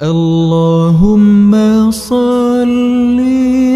اللهم صل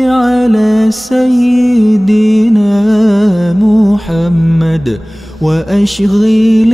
على سيدنا محمد وأشغل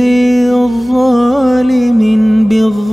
الظالم بالظالمين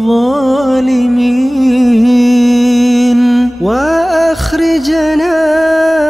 وأخرجنا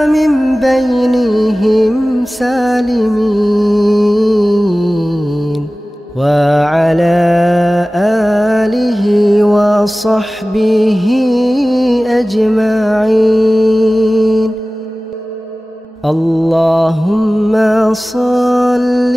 من بينهم سالمين. وصحبه أجمعين. اللهم صل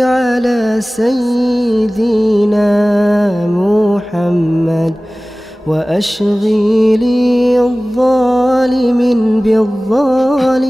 على سيدنا محمد وأشغل الظالم بالظالمين.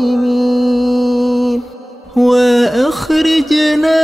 وأخرجنا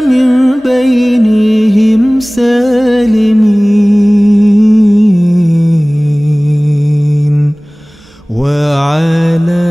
من بينهم سالمين. وعلى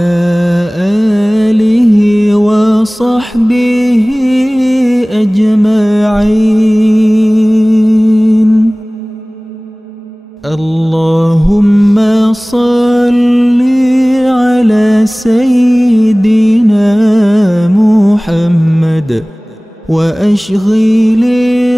آله وصحبه أجمعين. اللهم صل على سيدنا محمد وأشغل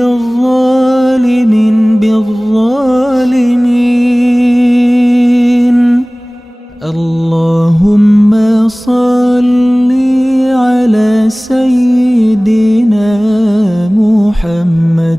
الظالم بالظالمين.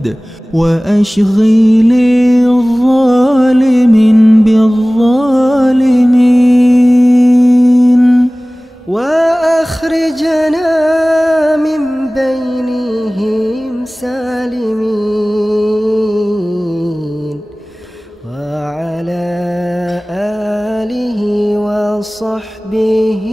محمد وأشغل الظالم بالظالمين. وأخرجنا من بينهم سالمين. وعلى آله وصحبه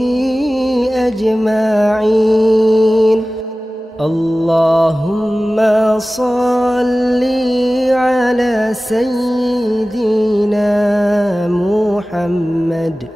أجمعين. اللهم صل على سيدنا محمد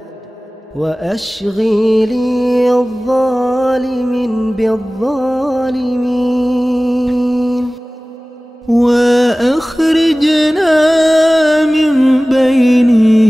وأشغل الظالم بالظالمين. وأخرجنا من بينهم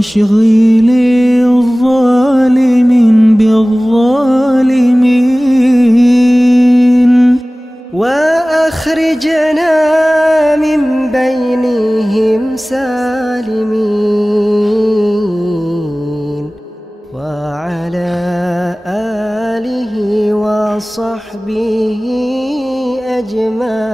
وأشغل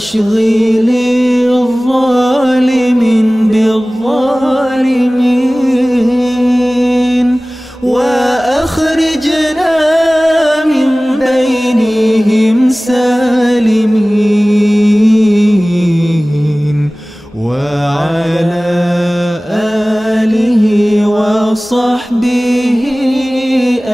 وأشغل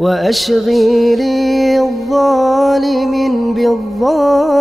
وأشغل الظالم بالظالمين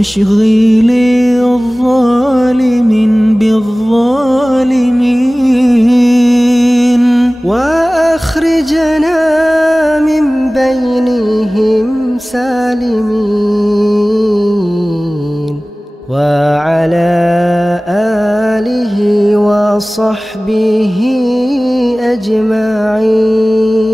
وأشغل الظالم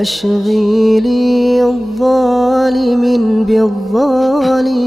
وأشغل الظالم بالظالمين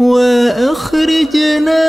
وأخرجنا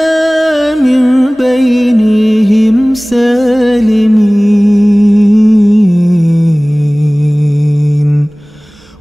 من بينهم سالمين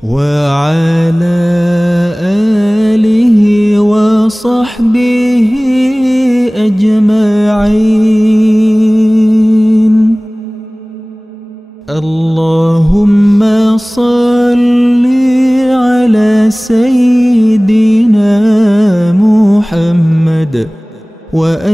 وعلى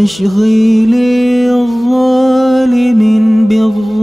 وأشغل الظالم بالظالمين.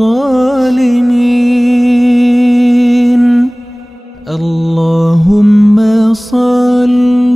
اللهم صل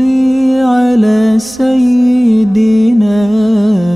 على سيدنا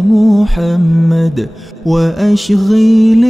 محمد وأشغل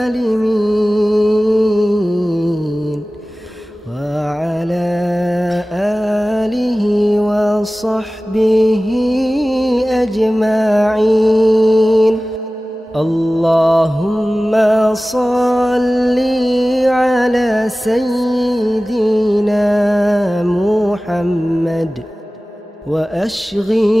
وأشغل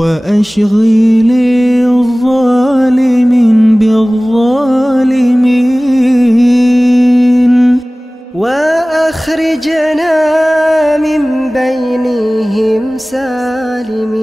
وأشغل الظالم بالظالمين. وأخرجنا من بينهم سالمين.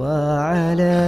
وعلى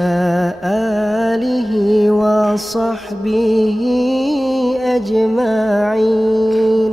آله وصحبه أجمعين.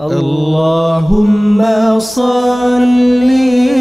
اللهم صل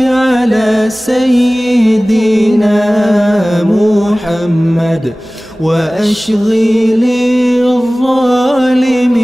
على سيدنا محمد وأشغل الظالم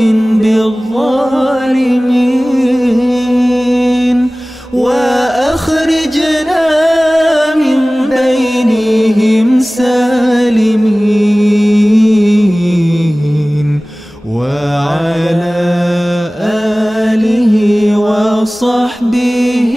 وصحبه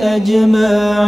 أجمعين.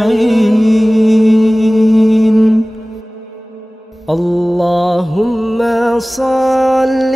اللهم صل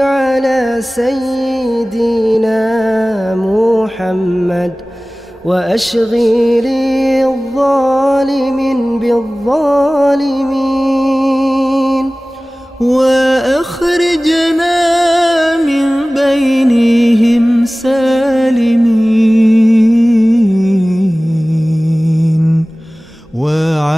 على سيدنا محمد وأشغل الظالم بالظالمين.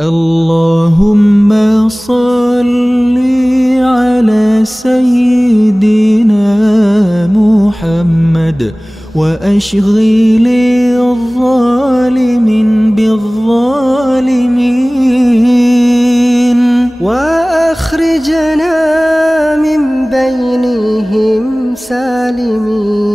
اللهم صل على سيدنا محمد وأشغل الظالم بالظالمين وأخرجنا من بينهم سالمين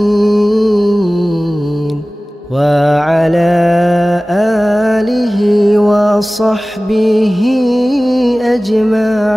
وعلى وصحبه أجمعين.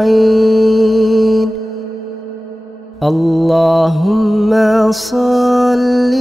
اللهم صل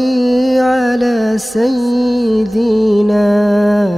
على سيدنا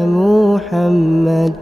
محمد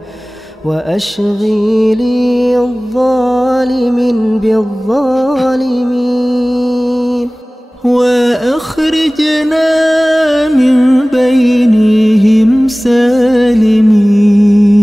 وأشغلي الظالم بالظالمين. وأخرجنا من بينهم سالمين.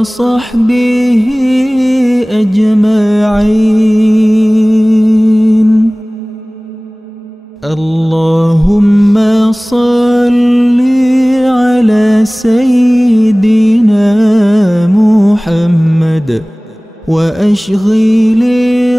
وصحبه أجمعين. اللهم صل على سيدنا محمد وأشغل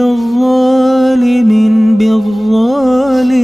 الظالم بالظالمين.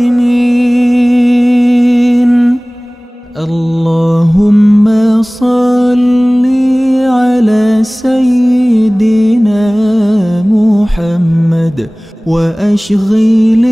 محمد وأشغل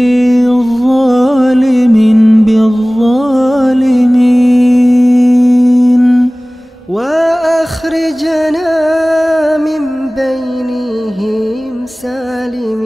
الظالم بالظالمين وأخرجنا من بينهم سالمين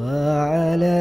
وعلى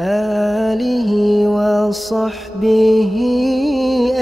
آله وصحبه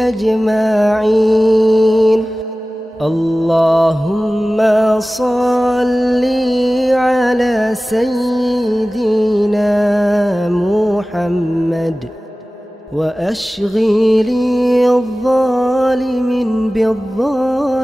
أجمعين اللهم صل على سيدنا محمد وأشغلي الظالم بالظالمين.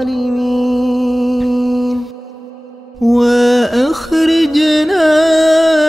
وأخرجنا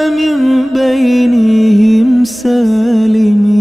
من بينهم سالمين.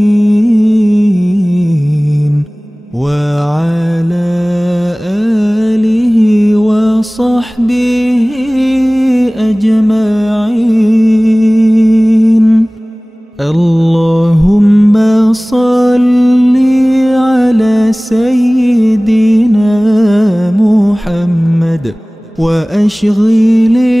محمد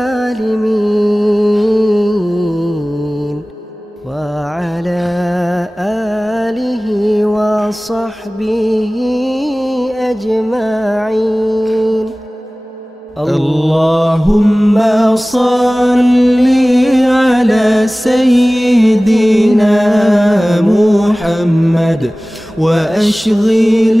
وأشغل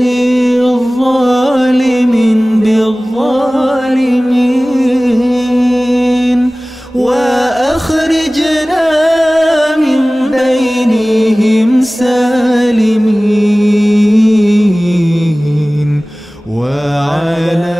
الظالم بالظالمين. وأخرجنا من بينهم سالمين. وعلى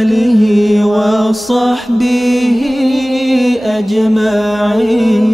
آله وصحبه أجمعين.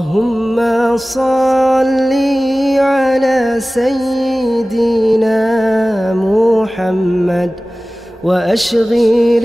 اللهم صل على سيدنا محمد وأشغل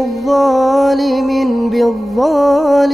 الظالم بالظالمين.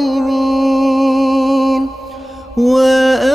وأخرجنا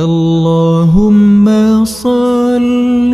اللهم صل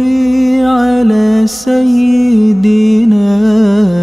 على سيدنا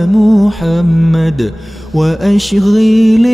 محمد وأشغل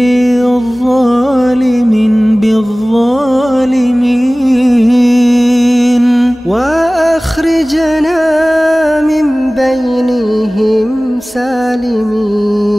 الظالم بالظالمين وأخرجنا من بينهم سالمين.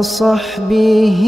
وصحبه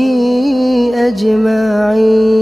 أجمعين.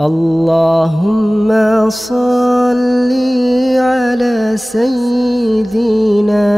اللهم صل على سيدنا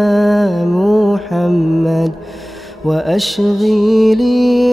محمد وأشغل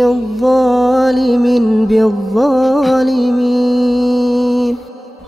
الظالم بالظالمين.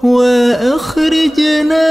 وأخرجنا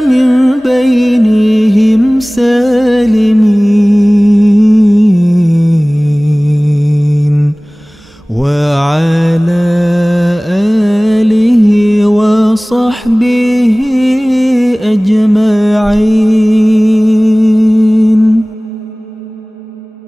من بينهم سالمين. وعلى آله وصحبه أجمعين.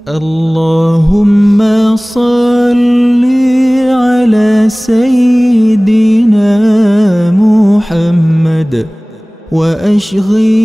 اللهم صل على سيدنا محمد وأشغل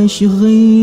وأشغل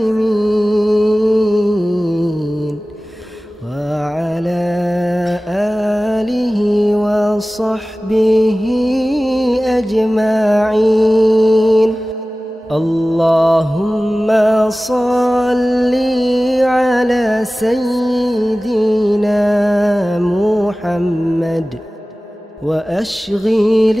وأشغل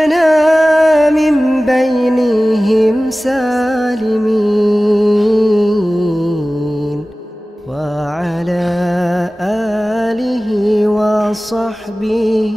وأخرجنا من بينهم سالمين. وعلى آله وصحبه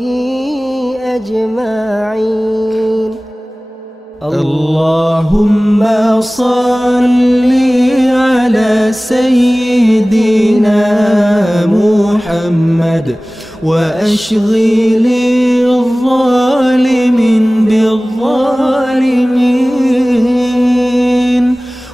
أجمعين. اللهم صل على سيدنا محمد وأشغل الظالم بالظالمين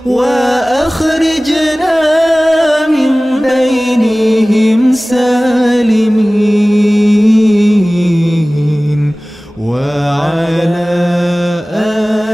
وأخرجنا من بينهم سالمين. وعلى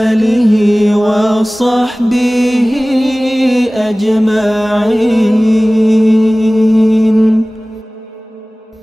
آله وصحبه أجمعين.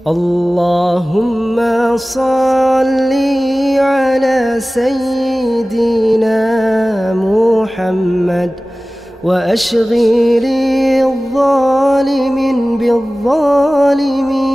اللهم صل على سيدنا محمد وأشغل الظالم بالظالمين.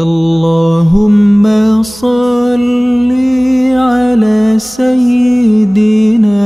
اللهم صل على سيدنا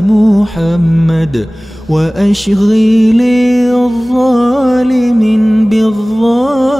محمد وأشغل الظالم بالظالمين.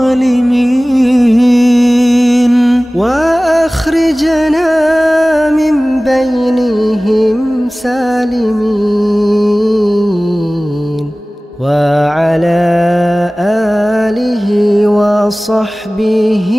وصحبه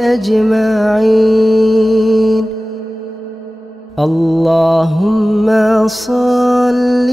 أجمعين. اللهم صل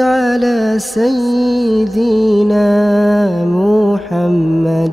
على سيدنا محمد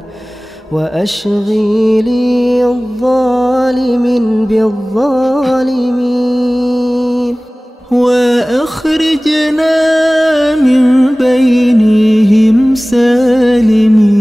وأشغل الظالم بالظالمين. وأخرجنا من بينهم سالمين.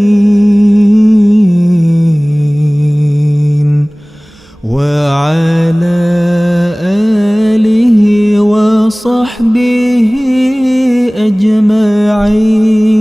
أجمعين.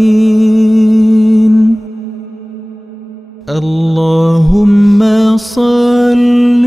اللهم صل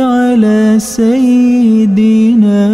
على سيدنا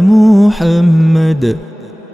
محمد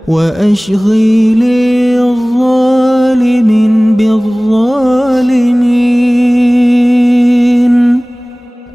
وأشغل الظالم بالظالمين.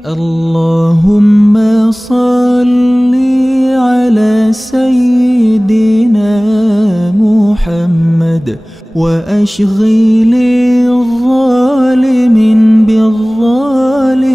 اللهم صل على سيدنا محمد وأشغل الظالمين بالظالمين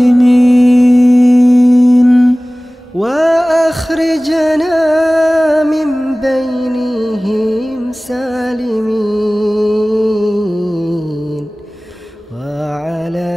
وأخرجنا من بينهم سالمين وعلى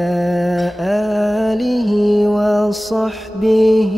آله وصحبه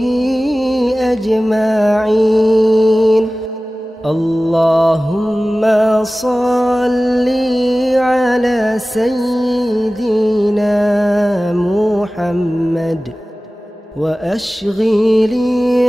أجمعين اللهم صل على سيدنا محمد وأشغل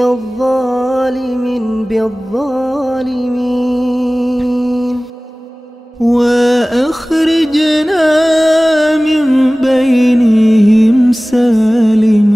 الظالم بالظالمين. وأخرجنا من بينهم سالمين.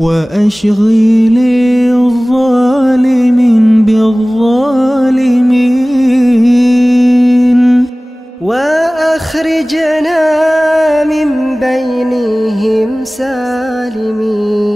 وأشغل الظالمين بالظالمين. وأخرجنا من بينهم سالمين.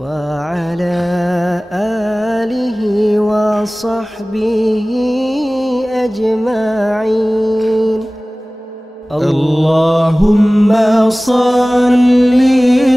وعلى آله وصحبه أجمعين. اللهم صل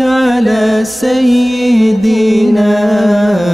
على سيدنا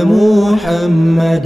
محمد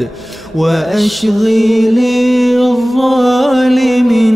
وأشغل الظالمين.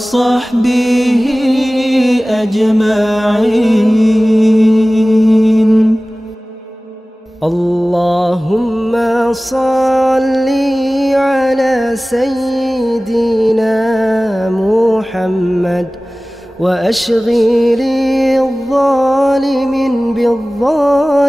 وصحبه أجمعين. اللهم صل على سيدنا محمد وأشغل الظالم بالظالمين.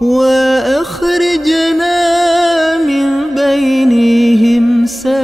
وأخرجنا من بينهم سالمين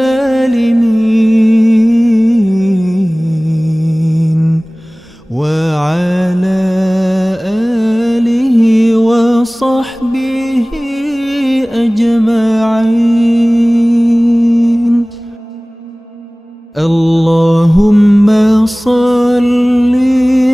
اللهم صل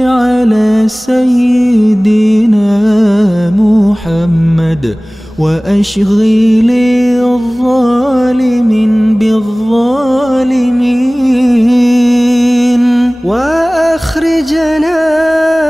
على سيدنا محمد وأشغل الظالمين بالظالمين وأخرجنا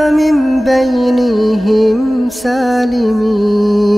من بينهم سالمين.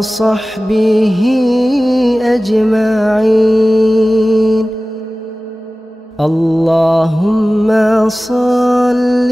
وصحبه أجمعين. اللهم صل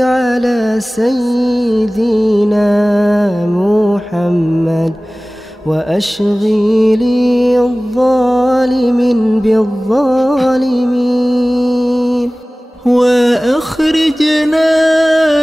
على سيدنا محمد وأشغل الظالم بالظالمين. وأخرجنا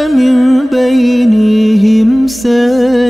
من بينهم سالمين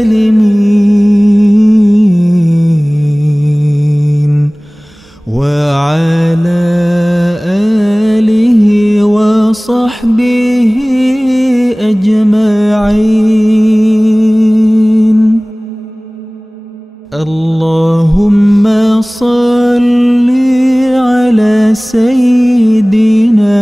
سيدنا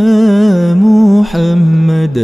محمد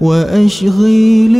وأشغل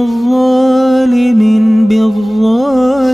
الظالمين بالظالمين.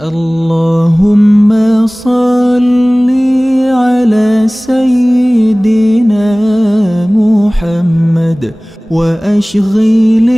اللهم صل على سيدنا محمد وأشغل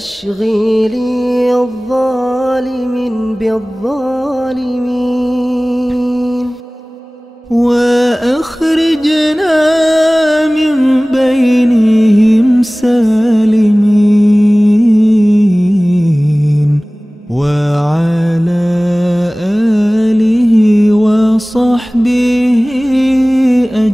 وأشغلي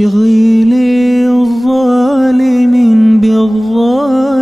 وأشغل الظالم بالظالمين.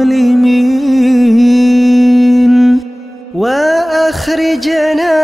وأخرجنا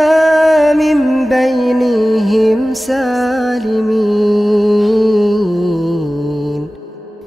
من بينهم سالمين.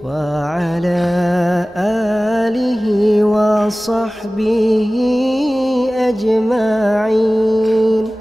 وعلى آله وصحبه أجمعين.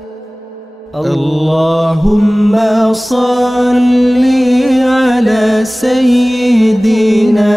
اللهم صل على سيدنا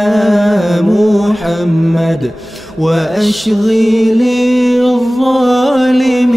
محمد وأشغل الظالم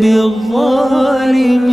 بالظالمين.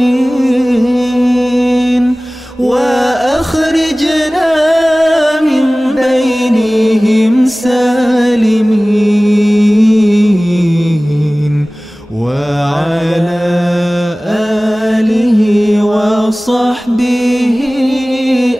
وصحبه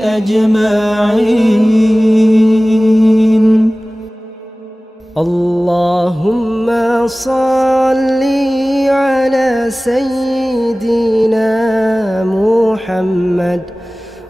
أجمعين. اللهم صل على سيدنا محمد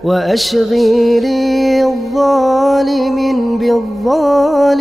وأشغل الظالم بالظالمين.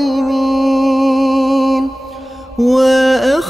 وأخرجنا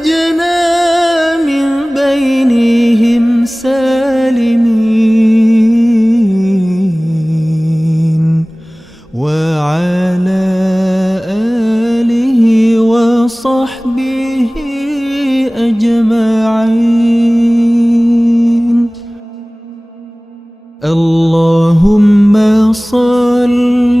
اللهم صل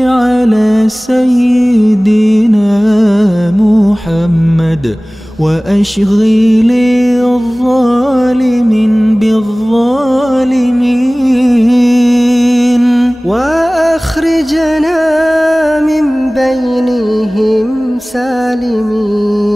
على سيدنا محمد وأشغل الظالم بالظالمين وأخرجنا من بينهم سالمين.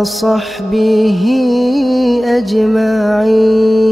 وصحبه أجمعين.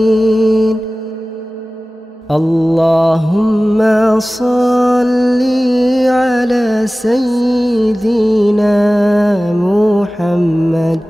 اللهم صل على سيدنا محمد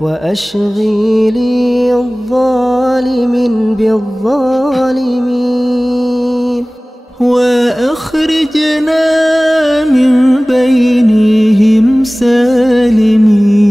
وأشغل الظالم بالظالمين. وأخرجنا من بينهم سالمين.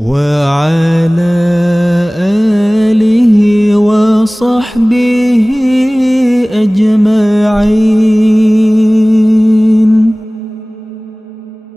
وعلى آله وصحبه أجمعين.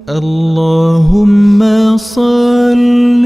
اللهم صل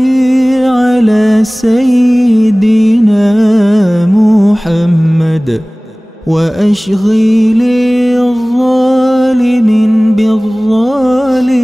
على سيدنا محمد وأشغل الظالم بالظالمين.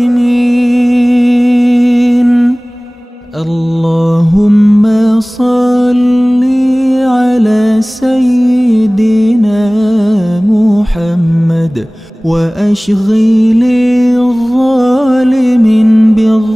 اللهم صل على سيدنا محمد وأشغل الظالم بالظالمين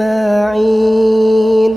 أجمعين.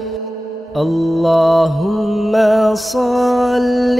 اللهم صل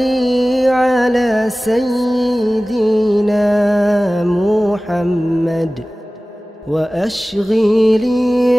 على سيدنا محمد وأشغل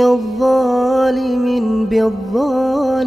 الظالم بالظالمين.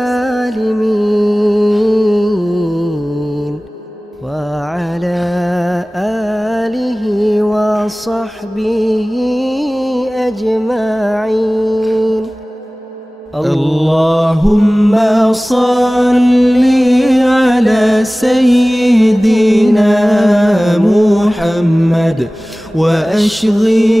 تشغيل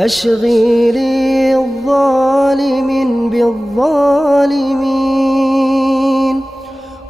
وأشغلي الظالم بالظالمين.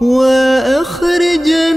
وأخرجني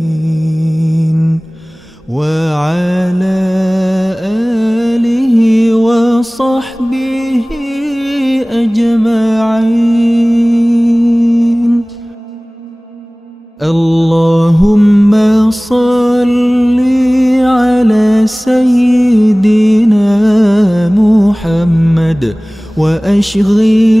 شغلي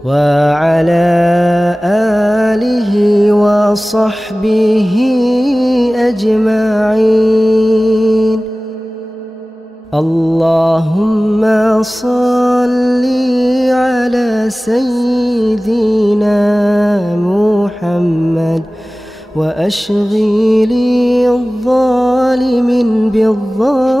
أشغلي الظالم بالظالم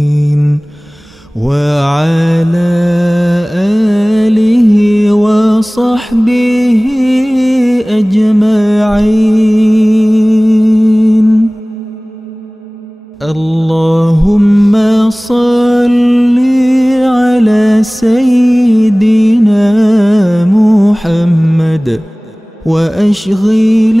وأشغل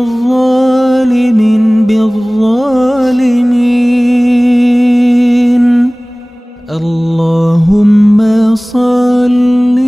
الظالم بالظالمين. اللهم صل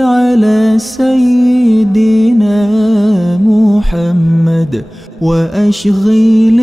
على سيدنا محمد وأشغل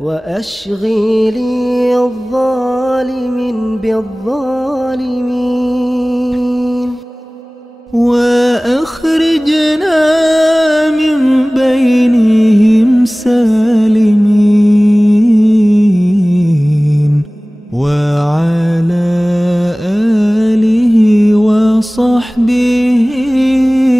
وأشغلي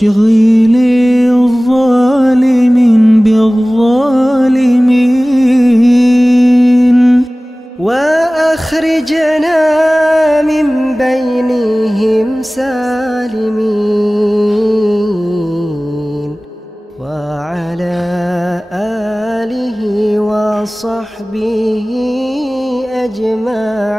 déchiré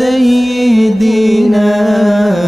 سيدنا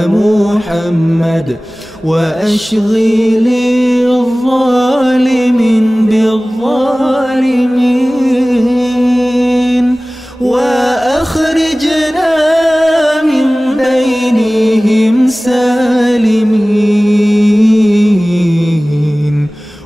محمد وأشغل الظالمين بالظالمين وأخرجنا من بينهم سالمين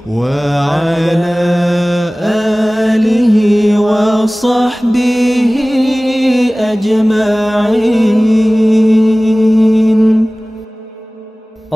وعلى آله وصحبه أجمعين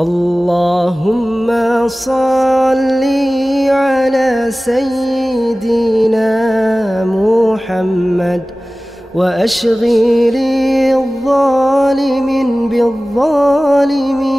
اللهم صل على سيدنا محمد وأشغل الظالمين بالظالمين.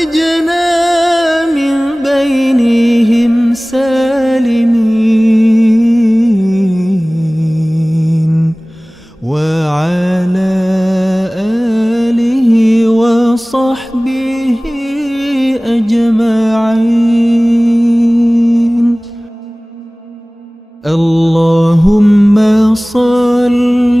اللهم صل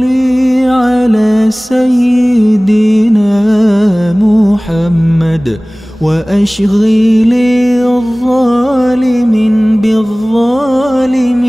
على سيدنا محمد وأشغل الظالمين بالظالمين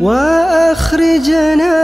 وأخرجنا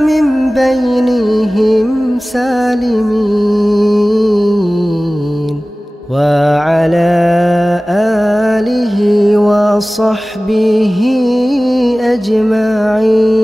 من بينهم سالمين وعلى وصحبه أجمعين.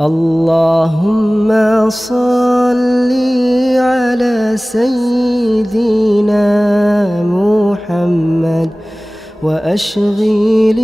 اللهم صل على سيدنا محمد وأشغل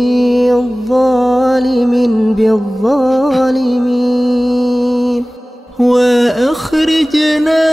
الظالمين بالظالمين. وأخرجنا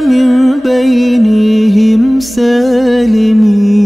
من بينهم سالمين.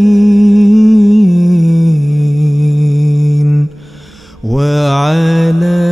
وعلى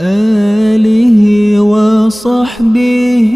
آله وصحبه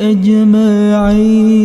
أجمعين.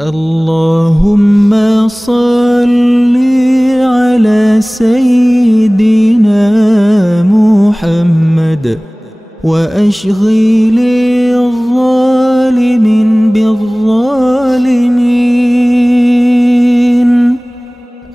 اللهم صل على سيدنا محمد وأشغل الظالمين بالظالمين.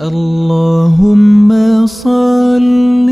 اللهم صل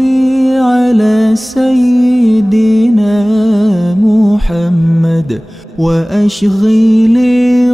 على سيدنا محمد وأشغل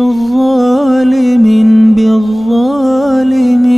الظالمين بالظالمين.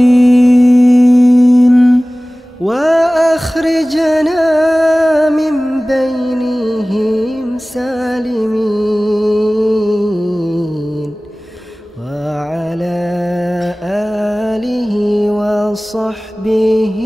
وصحبه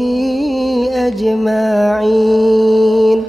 أجمعين.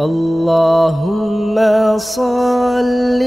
اللهم صل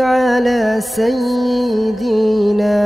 على سيدنا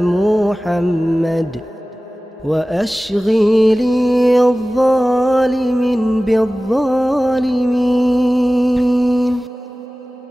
محمد وأشغل الظالمين بالظالمين.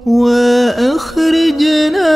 وأخرجنا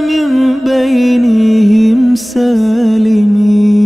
من بينهم سالمين.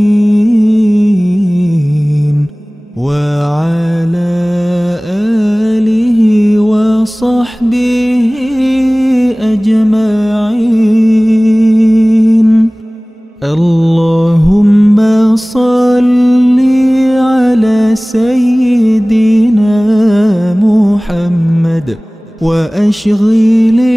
وأشغل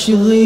وأشغل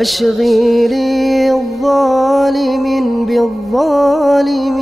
وأشغل الظالمين بالظالمين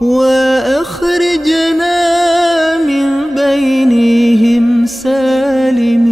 وأخرجنا من بينهم سالمين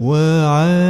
وعلى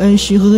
وأشغل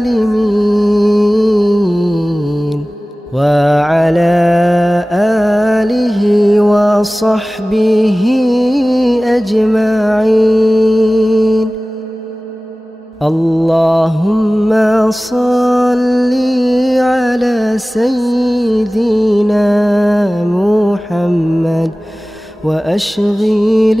وأشغل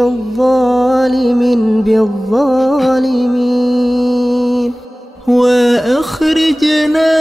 الظالمين بالظالمين. وأخرجنا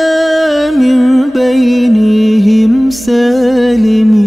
من بينهم سالمين.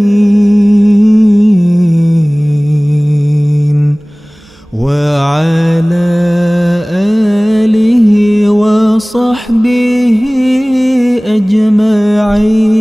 وعلى آله وصحبه أجمعين.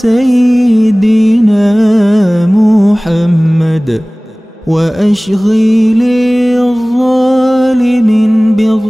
سيدنا محمد وأشغل الظالمين بالظالمين.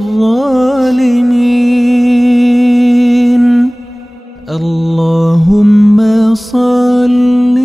اللهم صل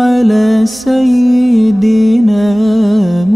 على سيدنا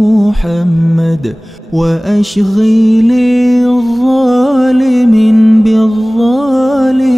محمد وأشغل الظالمين بالظالمين.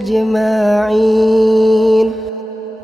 أجمعين.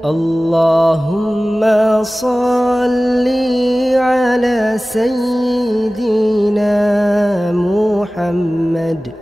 اللهم صل على سيدنا محمد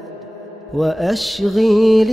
وأشغل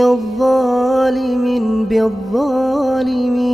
الظالمين بالظالمين.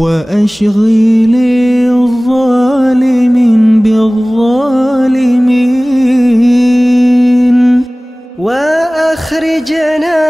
وأشغل الظالمين بالظالمين وأخرجنا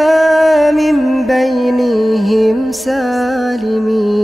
من بينهم سالمين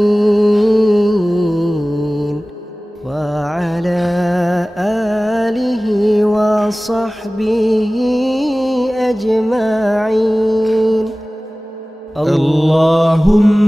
وعلى آله وصحبه أجمعين.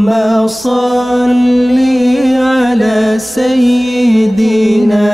اللهم صل على سيدنا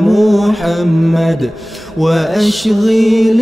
محمد وأشغل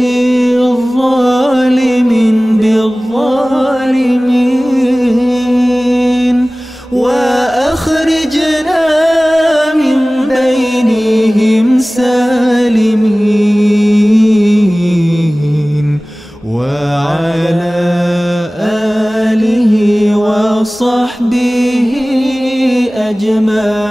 الظالمين.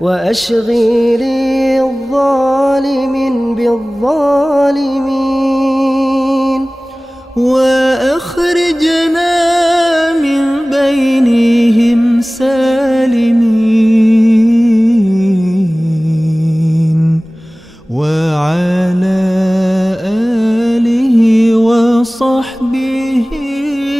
وأشغل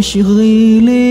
وأشغل الظالم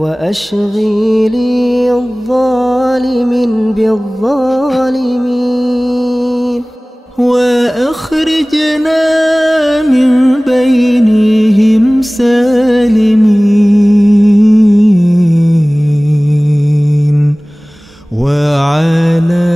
وأشغل الظالم بالظالمين. وأخرجنا من بينهم سالمين. وعلى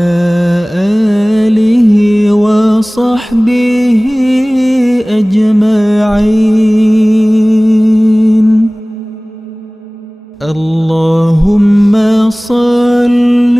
آله وصحبه أجمعين. اللهم صل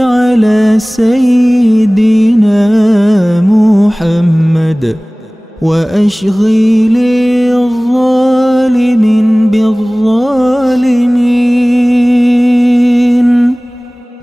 على سيدنا محمد وأشغل الظالم بالظالمين.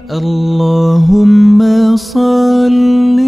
اللهم صل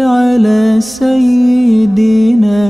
على سيدنا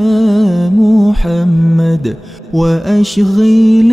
محمد وأشغل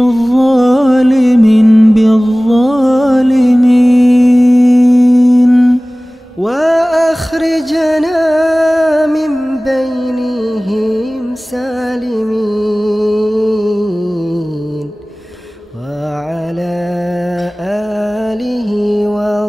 الظالم بالظالمين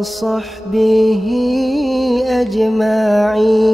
وصحبه أجمعين.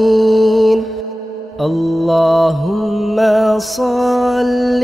اللهم صل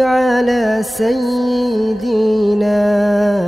على سيدنا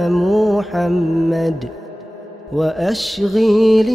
محمد وأشغل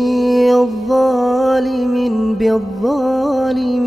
الظالم بالظالمين.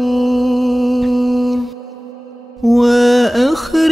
وأخرجنا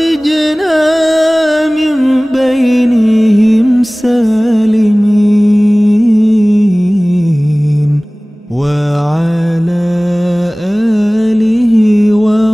من بينهم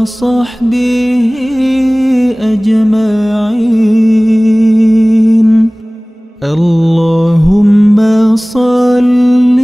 وصحبه أجمعين. اللهم صل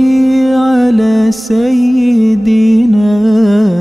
على سيدنا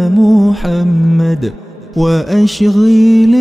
محمد وأشغل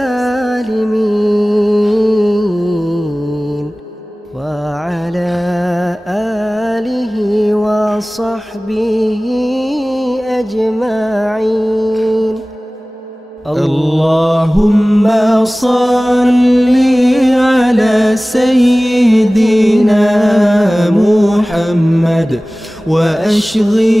وأشغل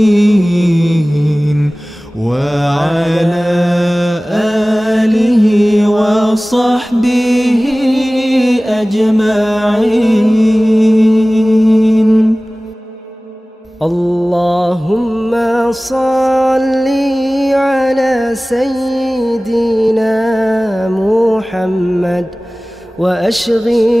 وأشغل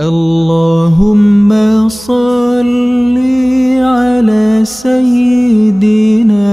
اللهم صل على سيدنا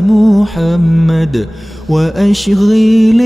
محمد وأشغل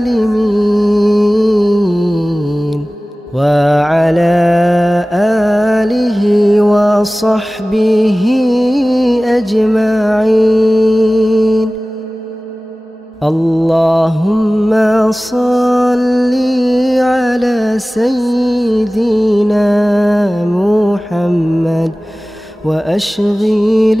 وأشغل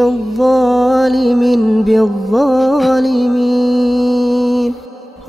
الظالمين بالظالمين.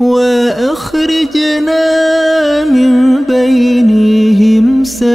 وأخرجنا من بينهم سالمين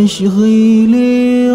وأشغل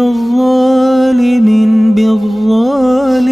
الظالمين بالظالمين.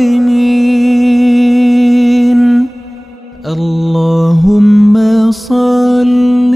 اللهم صل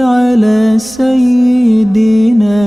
على سيدنا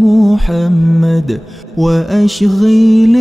محمد وأشغل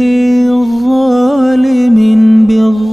الظالمين بالظالمين.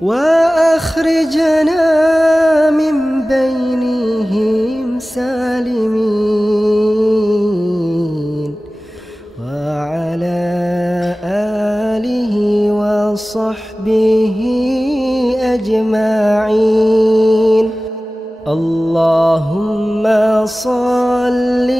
وأخرجنا وصحبه أجمعين. اللهم صل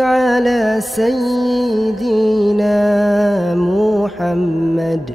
على سيدنا محمد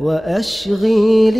وأشغل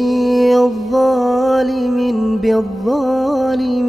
الظالمين بالظالمين.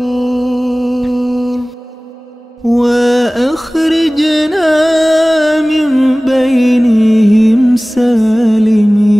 وأخرجنا من بينهم سالمين.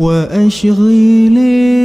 وأشغل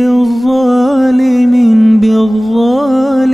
الظالمين بالظالمين.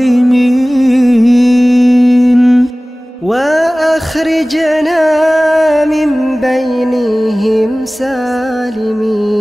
وأخرجنا من بينهم سالمين.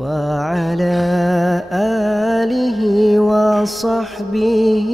وعلى آله وصحبه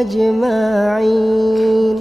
أجمعين.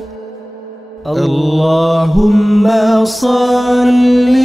اللهم صل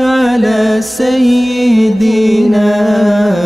على سيدنا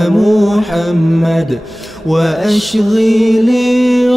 محمد وأشغل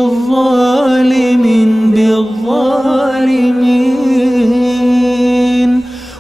الظالمين بالظالمين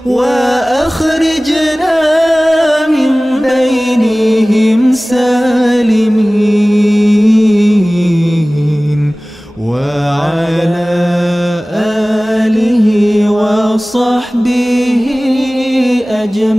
وأخرجنا من بينهم سالمين.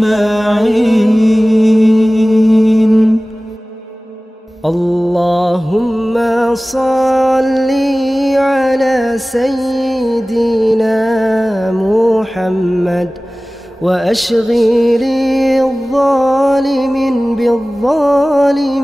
أجمعين. اللهم صل على سيدنا محمد وأشغل الظالمين بالظالمين.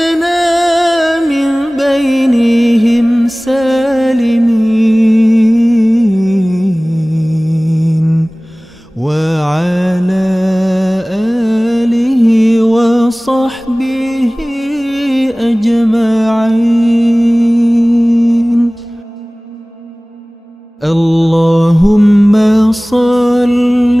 اللهم صل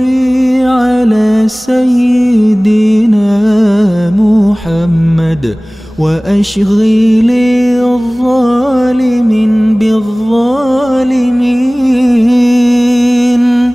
على سيدنا محمد وأشغل الظالم بالظالمين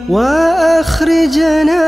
وأخرجنا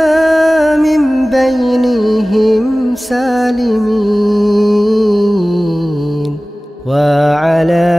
من بينهم سالمين وعلى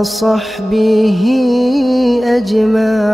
وصحبه أجمعين.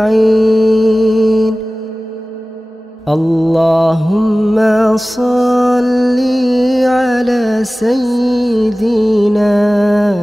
اللهم صل على سيدنا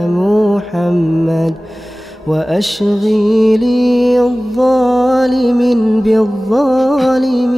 محمد وأشغل الظالم بالظالمين.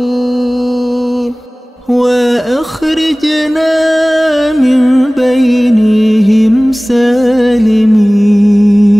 وأخرجنا من بينهم سالمين.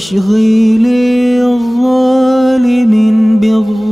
وأشغل الظالم بالظالمين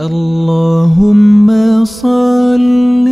اللهم صل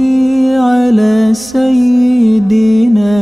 على سيدنا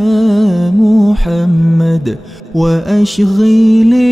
محمد وأشغل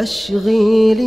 وأشغل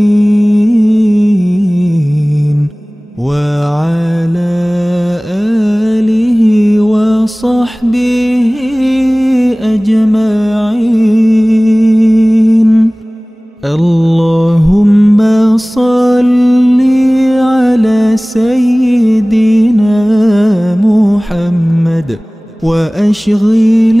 محمد وأشغل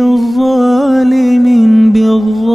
الظالم بالظالمين.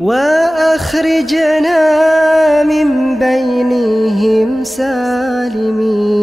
وأخرجنا من بينهم سالمين.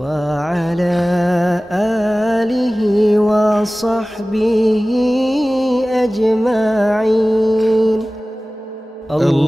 وعلى آله وصحبه أجمعين.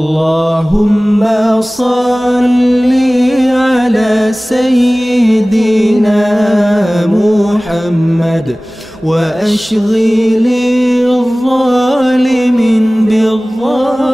اللهم صل على سيدنا محمد وأشغل الظالم بالظالمين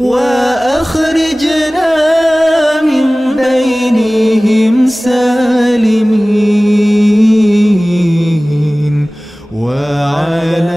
وأخرجنا من بينهم سالمين وعلى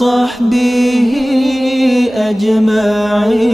وصحبه أجمعين.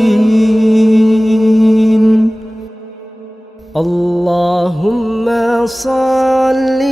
اللهم صل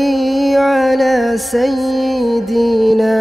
على سيدنا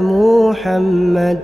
محمد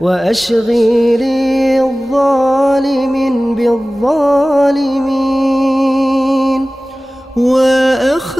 وأشغل الظالم بالظالمين. وأخرجنا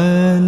وعلى